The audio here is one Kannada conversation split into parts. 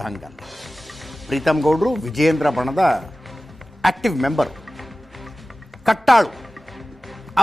ಹೇಳೋದು ಹಂಗಲ್ಲ. ಪ್ರೀತಮ್ ಗೌಡರು ವಿಜಯೇಂದ್ರ ಬಣದ ಆಕ್ಟಿವ್ ಮೆಂಬರ್ ಕಟ್ಟಾಳು.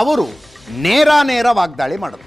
ಅವರು ನೇರ ನೇರ ವಾಗ್ದಾಳಿ ಮಾಡಿದ್ರು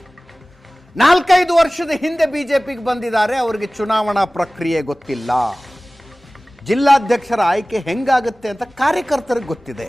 ನಾಲ್ಕೈದು ವರ್ಷದ ಹಿಂದೆ ಬಿಜೆಪಿಗೆ ಬಂದಿದ್ದಾರೆ, ಅವರಿಗೆ ಚುನಾವಣಾ ಪ್ರಕ್ರಿಯೆ ಗೊತ್ತಿಲ್ಲ. ಜಿಲ್ಲಾಧ್ಯಕ್ಷರ ಆಯ್ಕೆ ಹೆಂಗಾಗುತ್ತೆ ಅಂತ ಕಾರ್ಯಕರ್ತರಿಗೆ ಗೊತ್ತಿದೆ.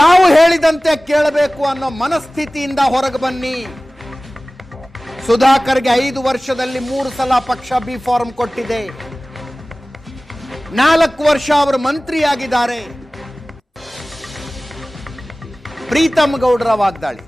ತಾವು ಹೇಳಿದಂತೆ ಕೇಳಬೇಕು ಅನ್ನೋ ಮನಸ್ಥಿತಿಯಿಂದ ಹೊರಗೆ ಬನ್ನಿ. ಸುಧಾಕರ್ಗೆ ಐದು ವರ್ಷದಲ್ಲಿ ಮೂರು ಸಲ ಪಕ್ಷ ಬಿ ಫಾರ್ಮ್ ಕೊಟ್ಟಿದೆ. ನಾಲ್ಕು ವರ್ಷ ಅವರು ಮಂತ್ರಿಯಾಗಿದ್ದಾರೆ. ಪ್ರೀತಮ್ ಗೌಡರ ವಾಗ್ದಾಳಿ.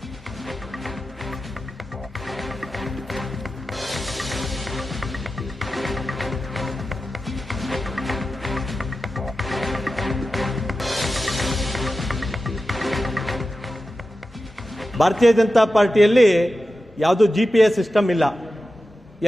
ಭಾರತೀಯ ಜನತಾ ಪಾರ್ಟಿಯಲ್ಲಿ ಯಾವುದು ಜಿ ಪಿ ಎಸ್ ಸಿಸ್ಟಮ್ ಇಲ್ಲ.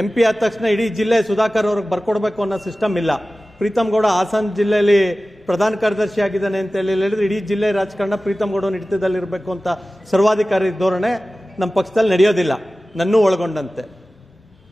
ಎಂ ಪಿ ಆದ ತಕ್ಷಣ ಇಡೀ ಜಿಲ್ಲೆ ಸುಧಾಕರ್ ಅವ್ರಿಗೆ ಬರ್ಕೊಡ್ಬೇಕು ಅನ್ನೋ ಸಿಸ್ಟಮ್ ಇಲ್ಲ. ಪ್ರೀತಮ್ ಗೌಡ ಹಾಸನ್ ಜಿಲ್ಲೆಯಲ್ಲಿ ಪ್ರಧಾನ ಕಾರ್ಯದರ್ಶಿ ಆಗಿದ್ದಾನೆ ಅಂತ ಹೇಳಿ ಹೇಳಿದ್ರೆ ಇಡೀ ಜಿಲ್ಲೆ ರಾಜಕಾರಣ ಪ್ರೀತಮ್ ಗೌಡ ಹಿಡಿತದಲ್ಲಿರಬೇಕು ಅಂತ ಸರ್ವಾಧಿಕಾರಿ ಧೋರಣೆ ನಮ್ಮ ಪಕ್ಷದಲ್ಲಿ ನಡೆಯೋದಿಲ್ಲ. ನನ್ನೂ ಒಳಗೊಂಡಂತೆ.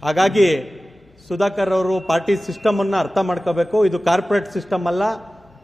ಹಾಗಾಗಿ ಸುಧಾಕರ್ ಅವರು ಪಾರ್ಟಿ ಸಿಸ್ಟಮ್ ಅನ್ನ ಅರ್ಥ ಮಾಡ್ಕೋಬೇಕು. ಇದು ಕಾರ್ಪೊರೇಟ್ ಸಿಸ್ಟಮ್ ಅಲ್ಲ.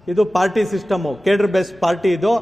ಇದು party system cadre based party ಇದು.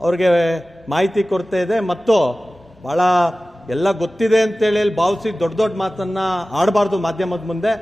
ಅವ್ರಿಗೆ ಮಾಹಿತಿ ಕೊರತೆ ಇದೆ. ಮತ್ತು ಬಹಳ ಎಲ್ಲ ಗೊತ್ತಿದೆ ಅಂತೇಳಿ ಭಾವಿಸಿ ದೊಡ್ಡ ದೊಡ್ಡ ಮಾತನ್ನ ಆಡಬಾರ್ದು ಮಾಧ್ಯಮದ ಮುಂದೆ.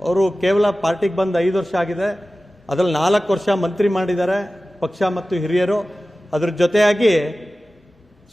ಅವರು ಕೇವಲ ಪಾರ್ಟಿಗೆ ಬಂದು ಐದು ವರ್ಷ ಆಗಿದೆ. ಅದರಲ್ಲಿ ನಾಲ್ಕು ವರ್ಷ ಮಂತ್ರಿ ಮಾಡಿದ್ದಾರೆ, ಪಕ್ಷ ಮತ್ತು ಹಿರಿಯರು. ಅದ್ರ ಜೊತೆಯಾಗಿ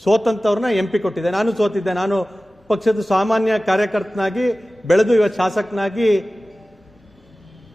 ಸೋತಂತವ್ರನ್ನ ಎಂ ಪಿ ಕೊಟ್ಟಿದ್ದೆ ನಾನು ಸೋತಿದ್ದೆ. ನಾನು ಪಕ್ಷದ ಸಾಮಾನ್ಯ ಕಾರ್ಯಕರ್ತನಾಗಿ, ಬೆಳೆದು ಇವತ್ತು ಶಾಸಕನಾಗಿ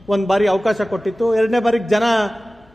ಒಂದು ಬಾರಿ ಅವಕಾಶ ಕೊಟ್ಟಿತ್ತು. ಎರಡನೇ ಬಾರಿಗೆ ಜನ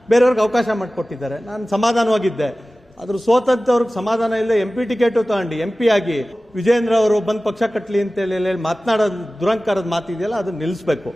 ಬೇರೆಯವ್ರಿಗೆ ಅವಕಾಶ ಮಾಡಿಕೊಟ್ಟಿದ್ದಾರೆ. ನಾನು ಸಮಾಧಾನವಾಗಿದ್ದೆ. ಆದ್ರೂ ಸೋತಂತವ್ರಿಗೆ ಸಮಾಧಾನ ಇಲ್ಲದೆ ಎಂ ಪಿ ಟಿಕೆಟು ತಗೊಂಡು ಎಂ ಪಿ ಆಗಿ ವಿಜೇಂದ್ರ ಅವರು ಬಂದು ಪಕ್ಷ ಕಟ್ಟಲಿ ಅಂತ ಹೇಳಿ ಹೇಳಿ ಮಾತನಾಡೋದು ದುರಂಕಾರದ ಮಾತಿದೆಯಲ್ಲ ಅದನ್ನ ನಿಲ್ಲಿಸಬೇಕು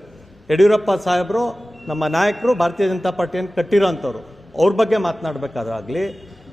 ಯಡಿಯೂರಪ್ಪ ಸಾಹೇಬರು ನಮ್ಮ ನಾಯಕರು ಭಾರತೀಯ ಜನತಾ ಪಾರ್ಟಿಯನ್ನು ಕಟ್ಟಿರೋಂಥವ್ರು. ಅವ್ರ ಬಗ್ಗೆ ಮಾತನಾಡಬೇಕಾದ್ರಾಗಲಿ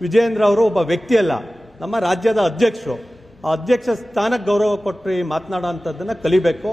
ವಿಜೇಂದ್ರ ಅವರು ಒಬ್ಬ ವ್ಯಕ್ತಿಯಲ್ಲ, ನಮ್ಮ ರಾಜ್ಯದ ಅಧ್ಯಕ್ಷರು. ಆ ಅಧ್ಯಕ್ಷ ಸ್ಥಾನಕ್ಕೆ ಗೌರವ ಕೊಟ್ಟು ಮಾತನಾಡೋ ಅಂಥದ್ದನ್ನು ಕಲಿಬೇಕು.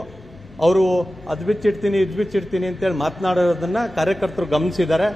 ಅವರು ಅದು ಬಿಚ್ಚಿಡ್ತೀನಿ, ಇದು ಬಿಚ್ಚಿಡ್ತೀನಿ ಅಂತೇಳಿ ಮಾತನಾಡೋದನ್ನು ಕಾರ್ಯಕರ್ತರು ಗಮನಿಸಿದ್ದಾರೆ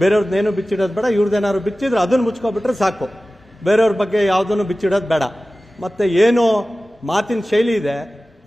ಬೇರೆಯವ್ರದ್ದೇನು ಬಿಚ್ಚಿಡೋದು ಬೇಡ ಇವ್ರದ್ದೇನಾದ್ರು ಬಿಚ್ಚಿದ್ರೆ ಅದನ್ನು ಮುಚ್ಕೊಬಿಟ್ರೆ ಸಾಕು. ಬೇರೆಯವ್ರ ಬಗ್ಗೆ ಯಾವುದನ್ನು ಬಿಚ್ಚಿಡೋದು ಬೇಡ. ಮತ್ತು ಏನು ಮಾತಿನ ಶೈಲಿ ಇದೆ,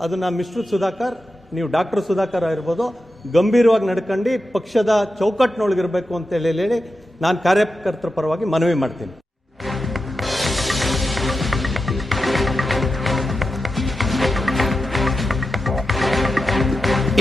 ಅದನ್ನು ಮಿಸ್ಟರ್ ಸುಧಾಕರ್, ನೀವು ಡಾಕ್ಟರ್ ಸುಧಾಕರ್ ಆಗಿರ್ಬೋದು, ಗಂಭೀರವಾಗಿ ನಡ್ಕೊಂಡು ಪಕ್ಷದ ಚೌಕಟ್ಟಿನೊಳಗಿರಬೇಕು ಅಂತ ಹೇಳಿ ಹೇಳಿ ನಾನು ಕಾರ್ಯಕರ್ತರ ಪರವಾಗಿ ಮನವಿ ಮಾಡ್ತೀನಿ.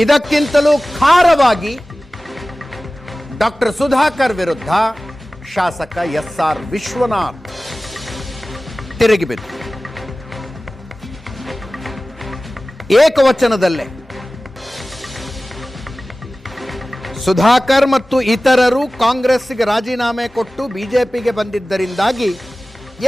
ಇದಕ್ಕಿಂತಲೂ ಖಾರವಾಗಿ ಡಾಕ್ಟರ್ ಸುಧಾಕರ್ ವಿರುದ್ಧ ಶಾಸಕ ಎಸ್ ಆರ್ ವಿಶ್ವನಾಥ್ ಬಿದ್ದು. ಏಕವಚನದಲ್ಲೇ ಸುಧಾಕರ್ ಮತ್ತು ಇತರರು ಕಾಂಗ್ರೆಸ್ಗೆ ರಾಜೀನಾಮೆ ಕೊಟ್ಟು ಬಿಜೆಪಿಗೆ ಬಂದಿದ್ದರಿಂದಾಗಿ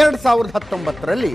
ಎರಡ್ ಸಾವಿರದ ಹತ್ತೊಂಬತ್ತರಲ್ಲಿ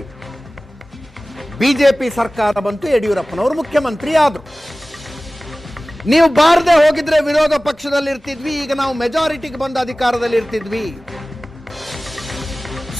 ಬಿಜೆಪಿ ಸರ್ಕಾರ ಬಂತು, ಯಡಿಯೂರಪ್ಪನವರು ಮುಖ್ಯಮಂತ್ರಿ ಆದರು ನೀವು ಬಾರದೆ ಹೋಗಿದ್ರೆ ವಿರೋಧ ಪಕ್ಷದಲ್ಲಿ ಇರ್ತಿದ್ವಿ ಈಗ ನಾವು ಮೆಜಾರಿಟಿಗೆ ಬಂದ ಅಧಿಕಾರದಲ್ಲಿ ಇರ್ತಿದ್ವಿ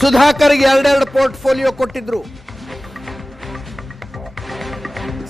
ಸುಧಾಕರ್ಗೆ ಎರಡೆರಡು ಪೋರ್ಟ್ಫೋಲಿಯೋ ಕೊಟ್ಟಿದ್ರು.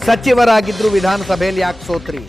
ಸಚಿವರಾಗಿದ್ರು ವಿಧಾನಸಭೆಯಲ್ಲಿ ಯಾಕೆ ಸೋತ್ರಿ?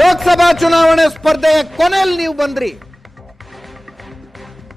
ಲೋಕಸಭಾ ಚುನಾವಣೆ ಸ್ಪರ್ಧೆಯ ಕೊನೆಯಲ್ಲಿ ನೀವು ಬಂದ್ರಿ.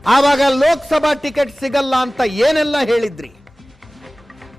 ಆವಾಗ ಲೋಕಸಭಾ ಟಿಕೆಟ್ ಸಿಗಲ್ಲ ಅಂತ ಏನೆಲ್ಲ ಹೇಳಿದ್ರಿ?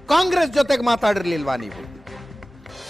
ಕಾಂಗ್ರೆಸ್ ಜೊತೆಗೆ ಮಾತಾಡಿರ್ಲಿಲ್ವಾ ನೀವು?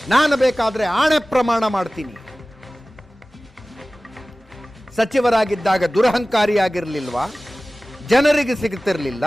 ನಾನು ಬೇಕಾದ್ರೆ ಆಣೆ ಪ್ರಮಾಣ ಮಾಡ್ತೀನಿ. ಸಚಿವರಾಗಿದ್ದಾಗ ದುರಹಂಕಾರಿಯಾಗಿರ್ಲಿಲ್ವಾ? ಜನರಿಗೆ ಸಿಗುತ್ತಿರಲಿಲ್ಲ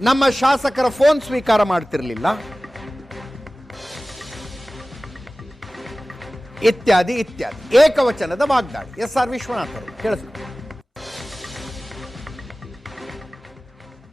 ನಮ್ಮ ಶಾಸಕರ ಫೋನ್ ಸ್ವೀಕಾರ ಮಾಡ್ತಿರ್ಲಿಲ್ಲ. ಇತ್ಯಾದಿ ಇತ್ಯಾದಿ. ಏಕವಚನದ ವಾಗ್ದಾಳಿ. ಎಸ್ ಆರ್ ವಿಶ್ವನಾಥರು. ಅವರು ಕೇಳಿಸ್ಕೊಂಡು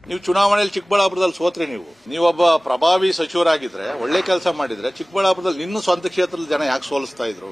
ನೀವು ಚುನಾವಣೆಯಲ್ಲಿ ಚಿಕ್ಕಬಳ್ಳಾಪುರದಲ್ಲಿ ಸೋತ್ರಿ ನೀವು. ನೀವೊಬ್ಬ ಪ್ರಭಾವಿ ಸಚಿವರಾಗಿದ್ರೆ, ಒಳ್ಳೆ ಕೆಲಸ ಮಾಡಿದ್ರೆ, ಚಿಕ್ಕಬಳ್ಳಾಪುರದಲ್ಲಿ ನಿನ್ನ ಸ್ವಂತ ಕ್ಷೇತ್ರದ ಜನ ಯಾಕೆ ಸೋಲಿಸ್ತಾ ಇದ್ರು?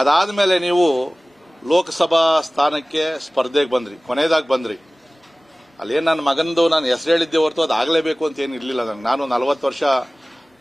ಅದಾದ್ಮೇಲೆ ನೀವು ಲೋಕಸಭಾ ಸ್ಥಾನಕ್ಕೆ ಸ್ಪರ್ಧೆಗೆ ಬಂದ್ರಿ, ಕೊನೆಯದಾಗಿ ಬಂದ್ರಿ. ಅಲ್ಲೇನು ನನ್ನ ಮಗನದು ನಾನು ಹೆಸರು ಹೇಳಿದ್ದೆ ಹೊರತು ಅದು ಆಗಲೇಬೇಕು ಅಂತ ಏನು ಇರಲಿಲ್ಲ ನನಗೆ ನಾನು ನಲವತ್ತು ವರ್ಷ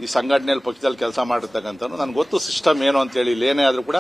ಈ ಸಂಘಟನೆಯಲ್ಲಿ ಪಕ್ಷದಲ್ಲಿ ಕೆಲಸ ಮಾಡಿರ್ತಕ್ಕಂಥ ನನಗೆ ಗೊತ್ತು ಸಿಸ್ಟಮ್ ಏನು ಅಂತೇಳಿ ಇಲ್ಲೇನೇ ಆದರೂ ಕೂಡ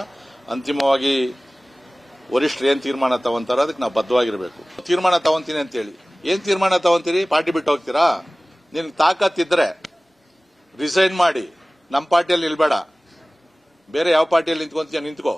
ಅಂತಿಮವಾಗಿ ವರಿಷ್ಠರು ಏನು ತೀರ್ಮಾನ ತಗೊಂತಾರೋ ಅದಕ್ಕೆ ನಾವು ಬದ್ಧವಾಗಿರಬೇಕು. ತೀರ್ಮಾನ ತಗೊಂತೀನಿ ಅಂತೇಳಿ ಏನ್ ತೀರ್ಮಾನ ತಗೊಂತೀರಿ? ಪಾರ್ಟಿ ಬಿಟ್ಟು ಹೋಗ್ತೀರಾ? ನಿನ್ಗೆ ತಾಕತ್ತಿದ್ರೆ ರಿಸೈನ್ ಮಾಡಿ. ನಮ್ಮ ಪಾರ್ಟಿಯಲ್ಲಿ ನಿಲ್ಬೇಡ. ಬೇರೆ ಯಾವ ಪಾರ್ಟಿಯಲ್ಲಿ ನಿಂತ್ಕೊಂತೀಯ ನಿಂತ್ಕೋ.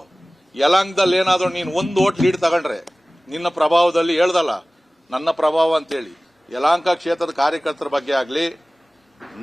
ಯಲಾಂಗದಲ್ಲಿ ಏನಾದರೂ ನೀನು ಒಂದು ಓಟ್ ಲೀಡ್ ತಗೊಂಡ್ರೆ, ನಿನ್ನ ಪ್ರಭಾವದಲ್ಲಿ ಹೇಳ್ದಲ್ಲ, ನನ್ನ ಪ್ರಭಾವ ಅಂತೇಳಿ. ಯಲಾಂಕ ಕ್ಷೇತ್ರದ ಕಾರ್ಯಕರ್ತರ ಬಗ್ಗೆ ಆಗಲಿ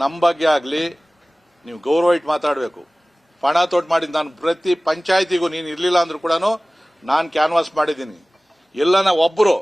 ನಮ್ಮ ಬಗ್ಗೆ ಆಗಲಿ, ನೀವು ಗೌರವ ಇಟ್ಟು ಮಾತಾಡಬೇಕು. ಪಣ ತೋಟ ಮಾಡಿದ್ದು ನಾನು ಪ್ರತಿ ಪಂಚಾಯತಿಗೂ ನೀನು ಇರಲಿಲ್ಲ ಅಂದ್ರೂ ಕೂಡ ನಾನು ಕ್ಯಾನ್ವಾಸ್ ಮಾಡಿದ್ದೀನಿ. ಎಲ್ಲನ ಒಬ್ಬರು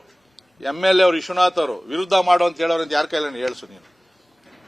ಎಂ ಎಲ್ ಎ ಅವರು ವಿಶ್ವನಾಥ್ ಅವರು ವಿರುದ್ಧ ಮಾಡು ಅಂತ ಹೇಳೋರು ಅಂತ ಯಾರ ಕೈಲ ಹೇಳ್ಸು ನೀನು.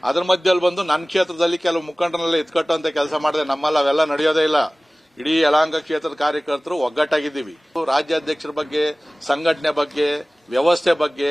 ಅದ್ರ ಮಧ್ಯದಲ್ಲಿ ಬಂದು ನನ್ನ ಕ್ಷೇತ್ರದಲ್ಲಿ ಕೆಲವು ಮುಖಂಡರನ್ನೆಲ್ಲ ಎತ್ಕಟ್ಟುವಂತ ಕೆಲಸ ಮಾಡಿದೆ, ನಮ್ಮಲ್ಲಿ ಅವೆಲ್ಲ ನಡೆಯೋದೇ ಇಲ್ಲ. ಇಡೀ ಯಲಾಂಗ ಕ್ಷೇತ್ರದ ಕಾರ್ಯಕರ್ತರು ಒಗ್ಗಟ್ಟಾಗಿದ್ದೀವಿ. ರಾಜ್ಯಾಧ್ಯಕ್ಷರ ಬಗ್ಗೆ, ಸಂಘಟನೆ ಬಗ್ಗೆ, ವ್ಯವಸ್ಥೆ ಬಗ್ಗೆ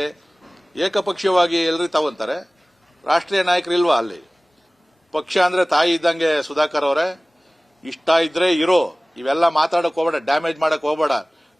ಏಕಪಕ್ಷೀಯವಾಗಿ ಎಲ್ಲರೂ ತಗೊಂತಾರೆ. ರಾಷ್ಟ್ರೀಯ ನಾಯಕರು ಇಲ್ವಾ ಅಲ್ಲಿ? ಪಕ್ಷ ಅಂದ್ರೆ ತಾಯಿ ಇದ್ದಂಗೆ ಸುಧಾಕರ್ ಅವರೇ. ಇಷ್ಟ ಇದ್ರೆ ಇರೋ. ಇವೆಲ್ಲ ಮಾತಾಡಕ್ ಹೋಗ್ಬೇಡ, ಡ್ಯಾಮೇಜ್ ಮಾಡಕ್ ಹೋಗ್ಬೇಡ.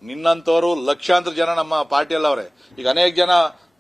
ನಿನ್ನಂತವರು ಲಕ್ಷಾಂತರ ಜನ ನಮ್ಮ ಪಾರ್ಟಿಯಲ್ಲಿ ಅವರೇ. ಈಗ ಅನೇಕ ಜನ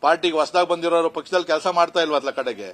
ಪಾರ್ಟಿಗೆ ಹೊಸದಾಗಿ ಬಂದಿರೋರು ಪಕ್ಷದಲ್ಲಿ ಕೆಲಸ ಮಾಡ್ತಾ ಇಲ್ವತ್ಲ ಕಡೆಗೆ?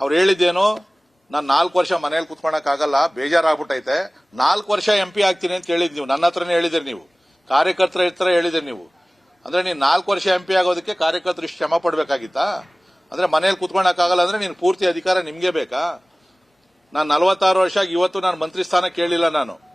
ಅವ್ರು ಹೇಳಿದ್ದೇನು, ನಾನು ನಾಲ್ಕು ವರ್ಷ ಮನೇಲಿ ಕುತ್ಕೊಳಕ್ ಆಗಲ್ಲ, ಬೇಜಾರಾಗ್ಬಿಟ್ಟೈತೆ. ನಾಲ್ಕು ವರ್ಷ ಎಂ ಪಿ ಆಗ್ತೀನಿ ಅಂತ ಹೇಳಿದ್ ನೀವು. ನನ್ನ ಹತ್ರನೇ ಹೇಳಿದಿರಿ ನೀವು. ಕಾರ್ಯಕರ್ತರ ಹತ್ರ ಹೇಳಿದಿರಿ ನೀವು. ಅಂದ್ರೆ ನೀನು ನಾಲ್ಕು ವರ್ಷ ಎಂ ಪಿ ಆಗೋದಕ್ಕೆ ಕಾರ್ಯಕರ್ತರು ಶ್ರಮ ಪಡಬೇಕಾಗಿತ್ತಾ? ಅಂದ್ರೆ ಮನೇಲಿ ಕುತ್ಕೊಳಕ್ ಆಗಲ್ಲ ಅಂದ್ರೆ ನೀನು ಪೂರ್ತಿ ಅಧಿಕಾರ ನಿಮಗೆ ಬೇಕಾ? ನಾನು ನಲವತ್ತಾರು ವರ್ಷ ಇವತ್ತು ನಾನು ಮಂತ್ರಿ ಸ್ಥಾನ ಕೇಳಿಲ್ಲ ನಾನು.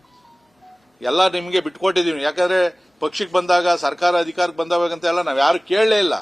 ಎಲ್ಲ ನಿಮಗೆ ಬಿಟ್ಕೊಟ್ಟಿದ್ದೀವಿ ಯಾಕಂದ್ರೆ ಪಕ್ಷಕ್ಕೆ ಬಂದಾಗ ಸರ್ಕಾರ ಅಧಿಕಾರಕ್ಕೆ ಬಂದಾವಾಗಂತ ಎಲ್ಲ ನಾವು ಯಾರು ಕೇಳಲೇ ಇಲ್ಲ.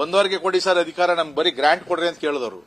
ಬಂದವರಿಗೆ ಕೊಡಿ ಸರ್ ಅಧಿಕಾರ ನಮ್ಗೆ ಬರೀ ಗ್ರಾಂಟ್ ಕೊಡ್ರಿ ಅಂತ ಕೇಳಿದವರು.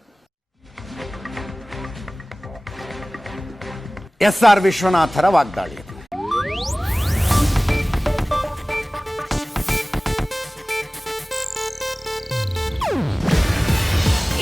ಎಸ್ ಆರ್ ವಿಶ್ವನಾಥರ ವಾಗ್ದಾಳಿ.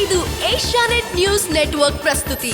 ಇದು ಏಷ್ಯಾನೆಟ್ ನ್ಯೂಸ್ ನೆಟ್ವರ್ಕ್ ಪ್ರಸ್ತುತಿ.